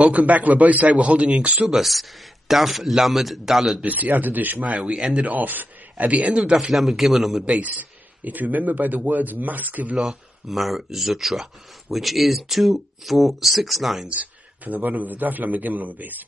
Welcome back, Rabbi Say. We're holding in Ksubas, Daf Lamed Dalad B'Siyata Dishmaya. We ended off at the end of Daf Lamed Gimel on the base. If you remember by the words Maskivla Mar Zutra, which is two, four, six lines from the bottom of the Daf Lamed Gimel on the base.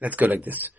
Let's go like this.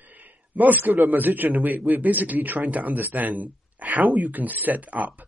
Maskivla Mar Zutra, and we, we're basically trying to understand how you can set up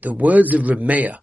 the words of Remeah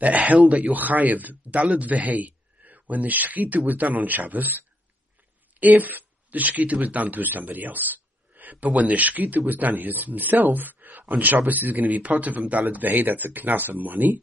that held at Yochayev, Dalad Vehei, when the Shechita was done on Shabbos, if the shkita was done through somebody else. But when the shkita was done himself, on Shabbos he's going to be part from Dalit Vehe, that's a knas of money,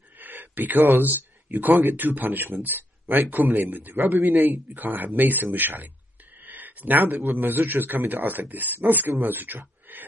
because you can't get two punishments, right? Kumle with you can't have Mesa Mishali. Now that Mar Zutra is coming to us like this, Maskil Mar Zutra,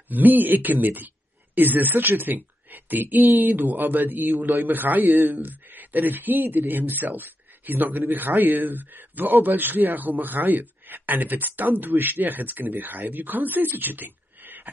mi ikemidi, is there such a thing? The idu avad iu loy mechayev, that if he did it himself, he's not going to be chayev, v'obad shliach mechayev. And if it's done to a shliach, it's going to be chayiv. You can't say such a thing.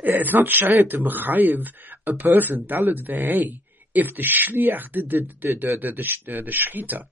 It's not shaykh to mechayiv a person, dalit vehei, if the shliach did the, the, the, the, the, the shchita,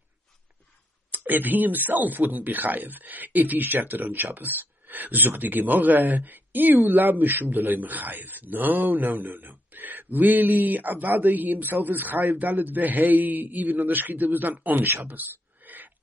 if he himself wouldn't be chayiv, if he shechted on Shabbos. Zuk the Gemara, mishum mechayiv. No, no, no, no. Really, Avada, he himself is chayiv dalit vehei, even on the shchita was done on Shabbos.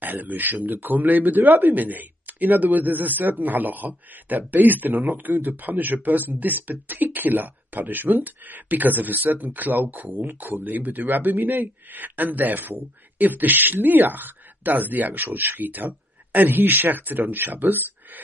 Ele mishum de kumle b'derabbi minei. In other words, there's a certain halacha that based on I'm not going to punish a person this particular punishment because of a certain klal called kulei b'derabbi minei. And therefore, if the shliach does the actual shchita and he shechts it on Shabbos,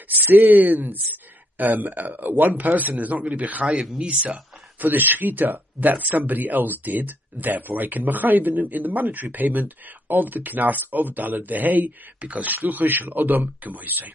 since um, uh, one person is not going to be chayiv misa for the shchita that somebody else did, therefore I can machayiv in, in, the monetary payment of the knas of dalad vehei, because shlucha shel odom kemoisei.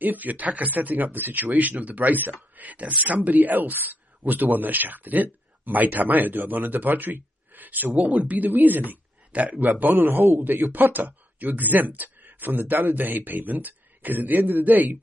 If you're taka setting up the situation of the brisa, that somebody else was the one that shachted it, my tamaya do abon the pottery. So what would be the reasoning that Rabbanon hold that you're potter, you're exempt from the dalad vehei payment, because at the end of the day,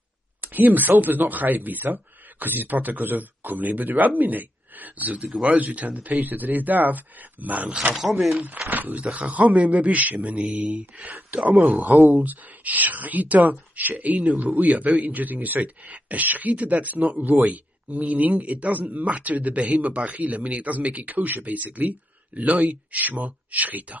he himself is not chayiv visa because he's part because of kumnei b'derab So the Gemara returned the page to today's daf. Man chachomim, who's the chachomim Rabbi Shimoni, the Omer who holds shchita she'enu ru'uya. Very interesting insight. A shchita that's not roy, meaning it doesn't matter the behema bachila, meaning it doesn't make it kosher basically. Loi shma shchita.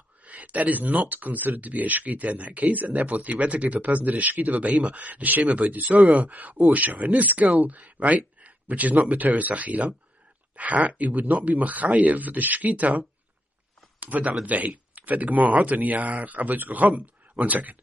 That is not considered to be a shkita in that case, and therefore theoretically if a person did a shkita of a behema, the shema bodhisora, or sharaniskel, right, which is not materis achila, it would not be machayev the shkita for dalet vehi. One second.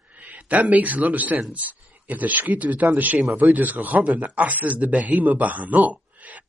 That makes a lot of sense. If the shkita is done the shema avodas chachavim, the asas the behema bahano,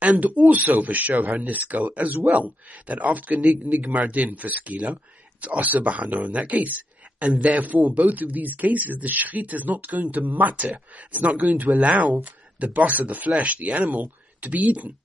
and also for shohar niskel as well, that after nigmar din for skila, it's also bahano in that case. And therefore, both of these cases, the shechita is not going to matter. It's not going to allow the boss of the flesh, the animal, to be eaten.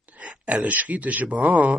El shechita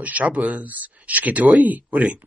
Shabbos, shechita What do you mean?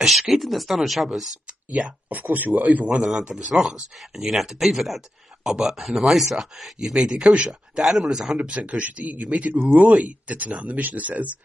A shechita that's done on Shabbos, yeah, of course you were over one of the land lantam and you're gonna have to pay for that. Oh, but Namaisa, you've made it kosher. The animal is 100% kosher to eat. You've made it roy, the Tanah. The Mishnah says,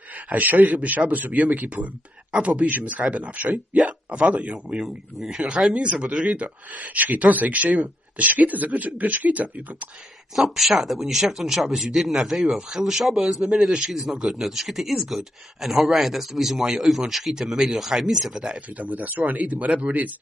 Yeah, Avada, you know, Chai Misa for the Shkita. Shkita say Kshem. The Shkita is a good, good Shkita. It's not pshat that when you shecht on Shabbos you did an Aveira of Chil Shabbos, Mameli the Shkita is not good. No, the Shkita is good. And Horaya, that's the reason why you're over on Shkita, Mameli the Chai Misa for that, if you're done with Asura and Edom, whatever it is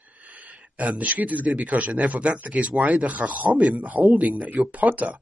um, the shkita is going to be kosher. And therefore, if that's the case, why the chachomim holding that you're potter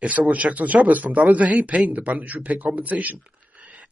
if someone checks on Shabbos from Dalad Vahey paying the bunch should pay compensation?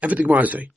Everything Gemara say.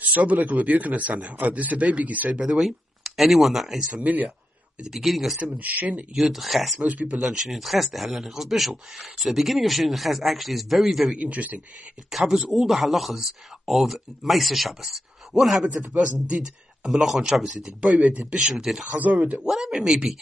Yochanan Oh, this is a very big said, by the way. Anyone that is familiar with the beginning of Simon Shin Yud Ches, most people learn Shin Yud Ches, they learn Chos Bishul. So the beginning of Shin Yud Ches actually is very, very interesting. It covers all the halachas of Maisa Shabbos. What happens if a person did a malach on Shabbos, it did boired, did bishul, did chazor, whatever it may be.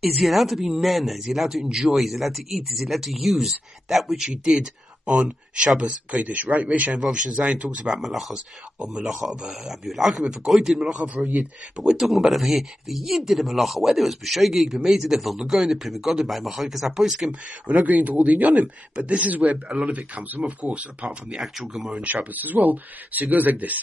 Is he allowed to be nana? Is he allowed to enjoy? Is he allowed to eat? Is he allowed to use that which he did on Shabbos Kodesh, right? Resha and Vav Zayin talks about malachos or malacha of a Amir Lakim, if a goy did malacha for a yid. But we're talking about over here, if a yid did a malacha, whether it was b'shogig, b'meizid, if they're going to primigodim by machoikas apoiskim, we're not going into all the inyonim. But this is where a lot of it comes from, of course, apart from the actual Gemara and Shabbos as well. So it goes like this.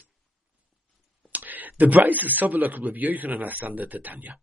The Bryce is Sovelok Rabbi Yochanan HaSandlar Tanya.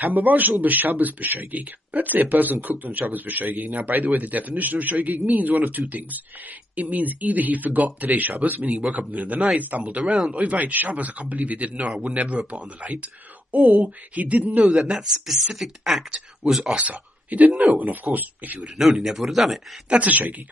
B'Shabbos. Let's say a person cooked on Shabbos b'Shoigig. Now, by the way, the definition of Shoigig means one of two things. It means either he forgot today's Shabbos, meaning he woke up in the middle of the night, stumbled around, oh, right, Shabbos, I can't believe he didn't know, I would never have put on the light. Or he didn't know that that specific act was Asa. He didn't know, and of course, if he would have known, he never would have done it. That's a Shoigig.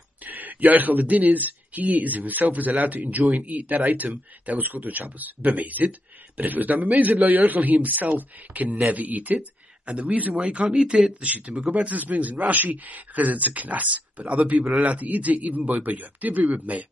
Yoichel the din is, he is himself is allowed to enjoy and eat that item that was cooked on Shabbos. Bemazed. But if it was done bemazed, lo yochel, he himself can never eat it. And the reason why he can't eat it, the Shittim Begobetzis brings in Rashi, because it's a knas. But other people are allowed to eat it, even by Bayab. Divri Reb Meir.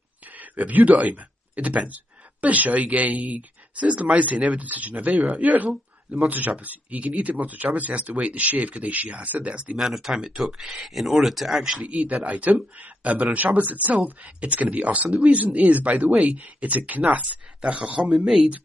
Reb Yuda Oimer. It depends. B'shoigeg. Says the Maisei never did such an Avera. Yochel the Motzah Shabbos. He can eat it Motzah Shabbos. He has to wait the Shev Kadesh Yasa. That's the amount of time it took in order to actually eat that item. Uh, but on Shabbos itself, it's going to be awesome. The reason is, by the way, it's a knas that Chachomim made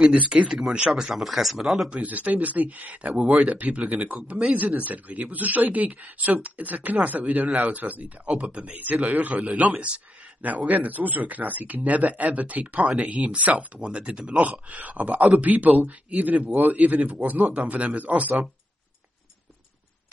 in this case, the Gemara Shabbos Lamed Chesed Aleph brings this famously that we're worried that people are going to cook b'mezid instead. Really, it was a shoygig, so it's a knas that we don't allow person to eat that. Oh, but b'mezid lo yochel lo lomis. Now again, it's also a knas. He can never ever take part in it. He himself, the one that did the melacha. Uh, but other people, even if was, even if it was not done for them as osta,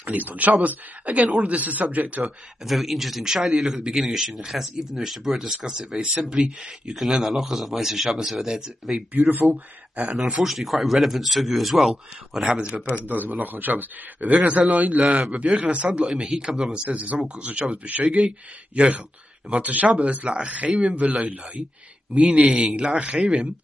at least on Shabbos. Again, all of this is subject to a very interesting shaila. You look at the beginning of Shin Ches, even though Mishnah discussed it very simply, you can learn the halachas of Ma'aser Shabbos over there. It's very beautiful, uh, and unfortunately quite relevant sugu as well. What happens if a person does a malach on Shabbos? Rabbi Yochanan Sadlo, he comes on and says, if someone cooks on Shabbos b'shogeg, yochel. Lemata Shabbos, la'acherim v'loiloi, meaning la'acherim,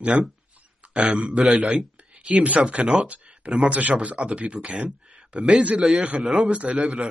yeah, um, v'loiloi, he himself cannot, but in Matzah Shabbos other people can. But Mezid lo yochel lalomis lo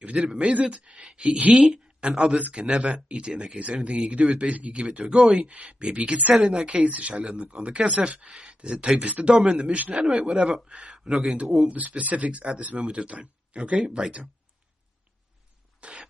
If he did it b'mezid, he, he and others can never eat it in that case. The only thing can do is basically give it to a goy. Maybe he could sell it in that case. Shall on the, on the kesef. There's a typhus the domin, the mission, Anyway, whatever. We're not going into all the specifics at this moment of time. Okay, weiter.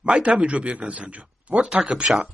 My time is Rabbi Yochanan Sanjo. What takap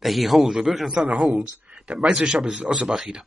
that he holds? Rabbi Yochanan holds that Meiser Shabbos is also bachida.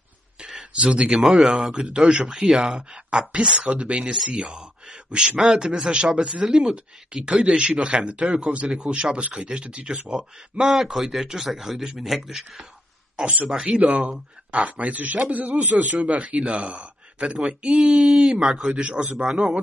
So the Gemara could do Shabchia a pischa de beinesia. Ushmat mis Shabbos is a limud. Ki kodesh yilochem. The Torah calls it called Shabbos kodesh to teach us what? Ma kodesh, just like kodesh min hekdesh. Also bachila. Ach, my Shabbos is also Once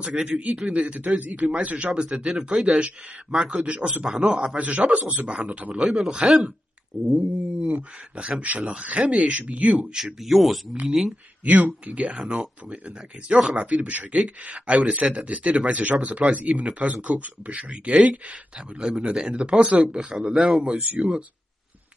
again, if you equaling the, if the Torah is equaling Meister Shabbos, the din of Kodesh, Ma Kodesh also bahano, Af Meister Shabbos also bahano, Tamad loy melochem. Ooh, lachem shalachem should be you, it should be yours, meaning you can get hano from it in that case. Yochel afilu b'shoigeg. I would have said that this din of Meister Shabbos applies even if a person cooks b'shoigeg. Tamad loy know the end of the pasuk, b'chalaleo mos yuhot.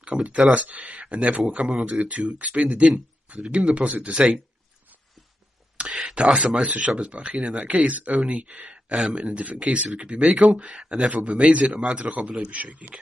Coming to tell us, and therefore we're coming on to, to explain the din from the beginning of the pasuk to say, to ask the Meister Shabbos Ba'achin in that case, only um, in a different case if it could be Mekel, and therefore B'mezid, or Matrachov V'loi B'shogig.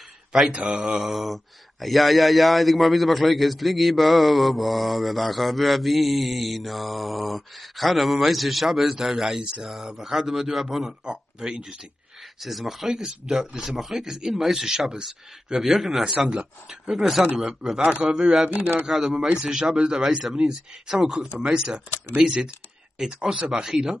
Weiter. Ja, ja, ja, ich mal, wie so Machleukes, Pligi, Bo, Bo, Revacha, Ravina. Chadam, Meister Shabbos, Da Reisa, Vachadam, Du Abonon. Oh, very interesting says the machlekes, there's a machlekes in Meiser Shabbos, Rabbi Yochanan HaSandlar. Yochanan HaSandlar, Rabbi Acha, Ravina, Chadam, Meiser Shabbos, Da Reisa, means someone cooks for Meiser, Mezid, it's also Bachila,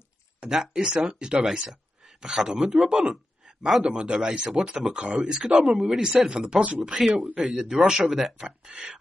and that Issa is Daraisa. V'chadom Rabbanon. Ma'adom Daraisa, what's the Makar? Is Kedom, we already said from the Pasuk with Bchia, uh, the Rosh over there. Fine.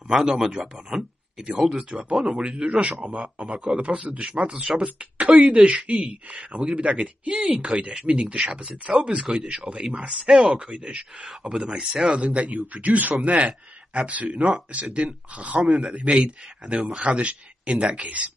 Ma'adom Rabbanon. If you hold this to Rabbanon, what do you do Rosh? Omar, the Pasuk, the Shmatas Shabbos, Kodesh He. And we're going to be talking, He Kodesh, meaning the Shabbos itself is Kodesh, over Imaser Kodesh, over the Maser, thing that you produce from there, absolutely not. It's a din chachamim that they made, and they were machadish in that case.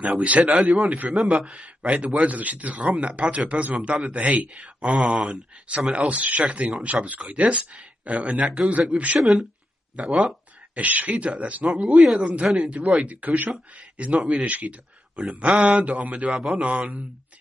Now we said earlier on, if you remember, right, the words of the Shittis Chacham, that of a person from Dalit the Hay on someone else shechting on Shabbos Kodesh, uh, and that goes like with Shimon, that what? A shchita that's not ruya, doesn't turn it into roy, kosher, is not really a shchita.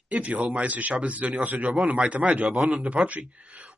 If you hold Ma'aser Shabbos is only also Rabbanon, Ma'atamai Rabbanon, the pottery.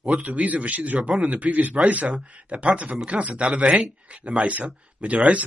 What's the reason for Shittis Rabbanon in the previous Brisa, that part of a Meknas, Dalit the Hay, the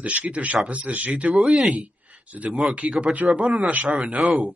shchita of Shabbos, the shchita ruya so the more kiko patur rabbanon ashara. No,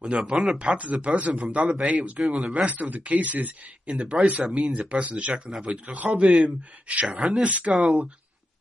when the rabbanon parted the person from Dalabay, it was going on the rest of the cases in the brisa means the person is shechtan avoid kachovim, shar haniskal.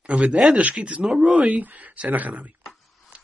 Over there, the shkit is not roy. Senachanami.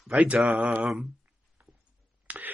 Weiter.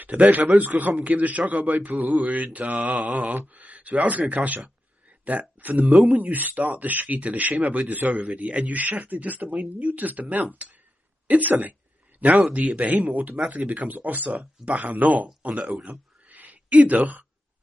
Tabek lavos kachovim give the shaka by purta. So we're asking a kasha that from the moment you start the shkita, the shema avoid the already, and you shecht just the minutest amount, instantly Now the behemoth automatically becomes osa bahano on the owner. Either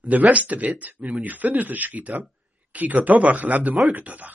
the rest of it, I mean, when you finish the shkita, kikotovach lab the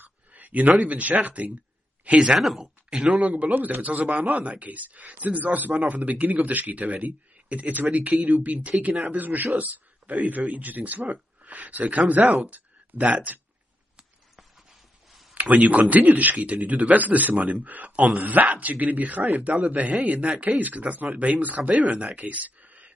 You're not even shechting his animal. It no longer belongs to him. It's also bahana in that case. Since it's also bahana from the beginning of the shkita already, it, it's already kidu been taken out of his rishus. Very, very interesting smoke. So it comes out that when you continue the shkita and you do the rest of the simonim, on that you're going to be chayiv dalad behei in that case, because that's not behemoth chavera in that case.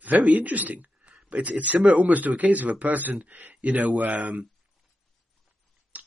Very interesting. But it's, it's similar almost to a case of a person, you know, um,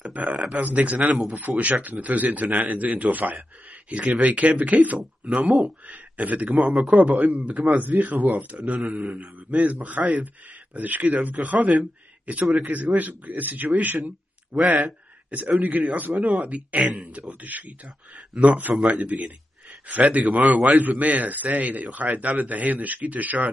a, person takes an animal before it's and throws it into, an, into, into a fire. He's going to be very careful, no more. And for the Gemara Makor, but the Gemara Zvicha who after. No, no, no, no, no. Me's Machayev, the Shkita of Gechavim, it's of a situation where it's only going to be also at the end of the Shkita, not from right at the beginning. Fed the Gemara, why does Meir say that Yochai Dalet Dahen the Shkita Shar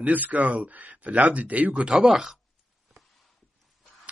Niskal Velav the Deyu Kotabach?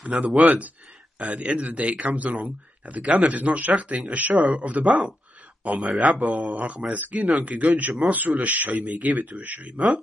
In other words, uh, at the end of the day it comes along that the Ganef is not shachting a shar of the Baal. Or my rabbi, Hachmayaskina, Kigon Shemasu L'Shoime, gave it to a Shema,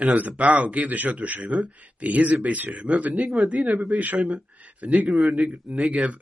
and as the Baal gave the shar to a Shema, V'hizit Beis Shema, V'nigma Dina Beis Shema, V'nigma Negev and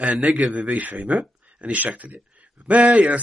Negev Beis Shema, and he shechted it. That a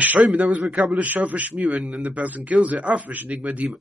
Shema that was Mekabel Shofar Shmiu, and, the person kills it, Afresh Nigma Dima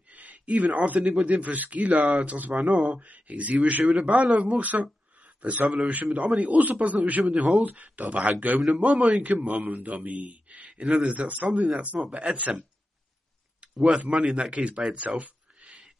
even after Nigmadim for Skila, Tosvano, Hegzivu Shemid Abala of Muksa. For Savalo Rishimid Amani also personal Rishimid hold, Dava Hagom Mama in Kimamon Domi. In other words, that's something that's not Be'etzem, worth money in that case by itself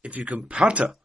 if you can pata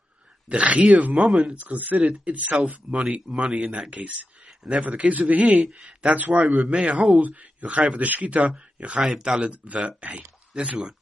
the chi of mammon, it's considered itself money, money in that case. And therefore, the case over here, that's why Remeya hold Yochayev the Shkita, Yochayev Dalad Ve'hei. Let's move on.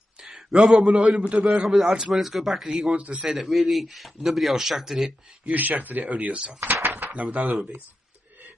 Let's go back and he wants to say that really nobody else shaked it. You shaked it only yourself. Now with another base.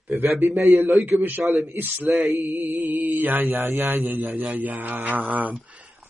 Rabbi Meir loike mishalim islei Yeah, yeah, yeah, yeah, yeah, yeah.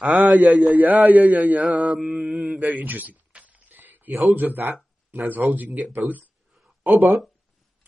Ah, yeah, yeah, yeah, yeah, yeah, yeah. Very interesting. He holds of that, and as holds you can get both. Oba,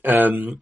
um,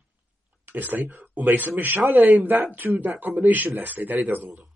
like, umesa mishalem, that to that combination, say, that he doesn't hold on.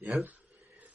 Yeah?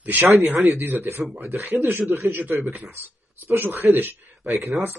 The shiny honey of these are different. The chiddush of the chiddush be knas. Special chiddush by a knas,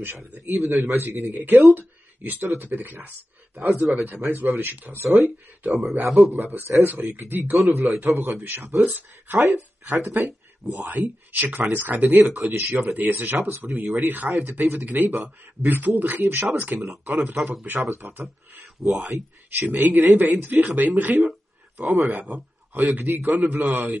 even though the mice are going to get killed, you still have to pay the knas. The as the rabbi tamais, rabbi shittasoi, the Omer Rabbi, Rabbi says, or you could di gonov loy tovachon v'shabbos, chayiv, chayiv to pay. Why? Shekvan is chayiv the neva, kodesh yov day Shabbos. What do you mean? You already chayiv to pay for the gneba before the chayiv Shabbos came along. Gonov v'tovach b'Shabbos pata. Why? Shemein gneba ein tvicha bein mechira. For Omer Rabbi, Hoyagdi Gonavla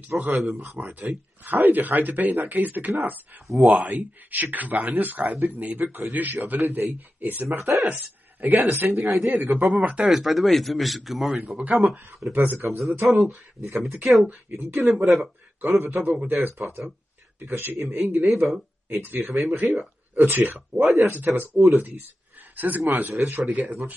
Itvocha Machmarte. Chayiv, you chayiv to pay in that case the knas. Why? Shekvan is chayiv b'gnei b'kodesh yovel day is a machteres. Again, the same thing Gobaba Machteres, by the way, famous Gemara in Gobakama, when a person comes in the tunnel and he's coming to kill, you can kill him, whatever. Because She'im Ein Geneva, Ein Tvicha Ve'im Mechira. Oh, why do you have to tell us all of these? Since the Gemara, let's try to get as much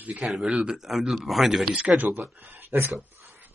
as we can. We're a little bit, I'm a little bit behind already schedule, but let's go.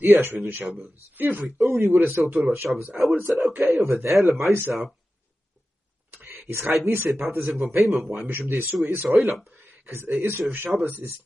If we only would have still talked about Shabbos, I would have said, okay, over there, Lamaisa, he's chayv misa, partas him from payment. Why? Mishum de Oilam. Because the Issa of Shabbos is,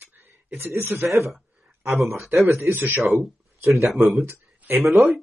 it's an Issa forever. Aber Machteres, the Issa Shahu, so in that moment, Emaloi.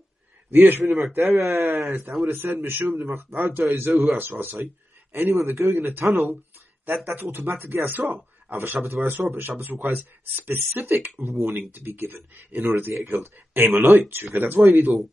V'yeshvin Machteres, I would have said, Mishum de Machteres Zohu Asrasai. Anyone that going in a tunnel, that, that's automatically Asra. Ava Shabbat but Shabbos requires specific warning to be given in order to get killed. Emanoi, that's why you need all.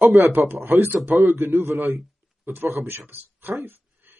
Omer Papa, Hoysa Poro Genuvaloi, Utvacha B'Shabbos. Chayiv.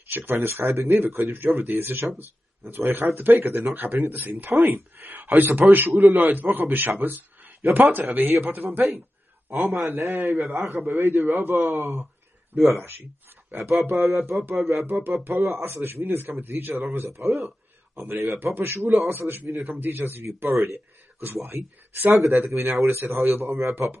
Shekvan is Chayiv B'Gneva, Kodim Shavah, Deyes Shabbos. That's why you have to pay, because they're not happening at the same time. Hoysa Poro Shu'ulaloi, Utvacha B'Shabbos. You're potter, over here you're potter from paying. Omer Le, Rav Acha Berede Rava, Nu Rashi. Rav Papa, Rav Papa, Rav Papa, Poro, Asa the Shemina is coming to teach us along as a Poro. Amalei Papa Shula also the Shemina come teach us if you buried it. Because why? Saga that the Gemina would have said Hayil Omer Papa.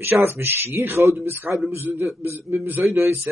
B'shas Mashiachod Mischayv Mizoynois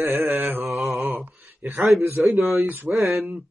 Yechayv Mizoynois when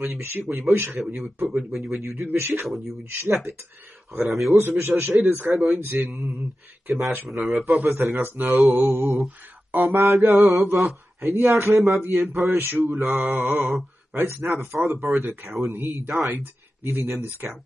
when you Mashiach, when you Moshech it, when you put, when, when you, when you do the Mashiach, when you, when schlep it. Acharami also Mishash Eides Chayv Oinzin, Kemash Menora Papa is telling us no. Omar Rova, Heniach Lemavien Parashula. Right? So now the father borrowed a cow and he died, leaving them this cow.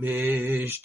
As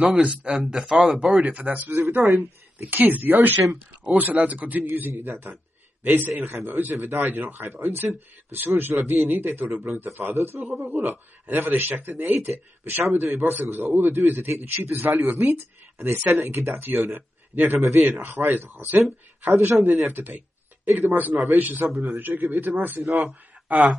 long as um, the father borrowed it for that specific time, the kids, the Yoshim, are also allowed to continue using it at that time. Based in Chaim Onsin, if died, you're not Chaim Onsin, soon Shalavini, they thought it belonged to the father, and therefore they checked it and they ate it. But Shabbat and goes, all they do is they take the cheapest value of meat, and they sell it and give that to Yonah. Nechem Avin, Achvayas, Chasim, Chadasham, then you have to pay. Ik the Masin Lavesh, something on the Shekim, Ita Masin La, a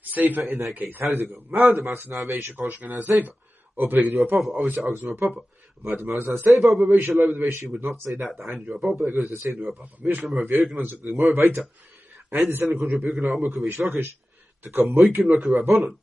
Sefer in that case. How does it go? Ma the Masin Lavesh, Koshkan, a Sefer. Or bring your papa. Obviously, Ox your papa. But the the Vesh, would not say that, the hand your papa, that goes to say your papa. Mishlam, Rav Yerkin, the more Vaita. Understand the country Birkin, Omer, Kuvish, Lakish, to come Moikim, Laka, Rabbanon.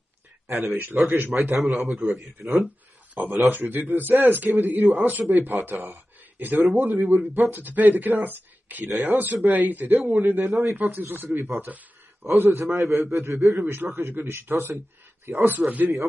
And Vesh, Lakish, my time, Omer, Rav Yerkin, Omer, Lakish, Rav Yerkin says, came with the Ilu, Asubay, Pata. If they would have warned him, he would been potter to pay the knas. Kilay asubay. If they don't warn him, then nami potter is also going to be potter. Also, to my but Rebbeinu Mishlokash going to shitosin. He also Rav Dimi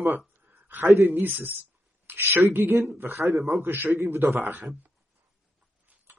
schögigen we khay be mal ke schögigen we do vache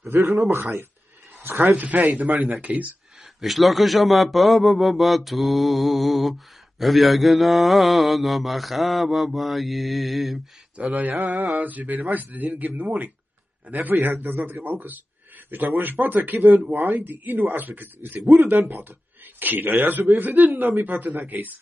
we wir genommen khay es khay te pay the money in that case we shloke shoma po pa ba ba tu we vi no ma kha ba ba yim to lo ya si be mas de din give the morning. And therefore he does not get malchus we shloke sho pa why the inu aspect is they would have done potter. Kilo ya so be if they didn't know me potter in that case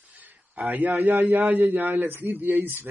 Ah yeah yeah yeah yeah yeah. Let's leave the ace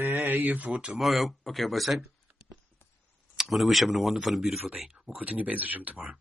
for tomorrow. Okay, bye. Say. I want to wish everyone a wonderful and beautiful day. We'll continue Be'ez Hashem tomorrow.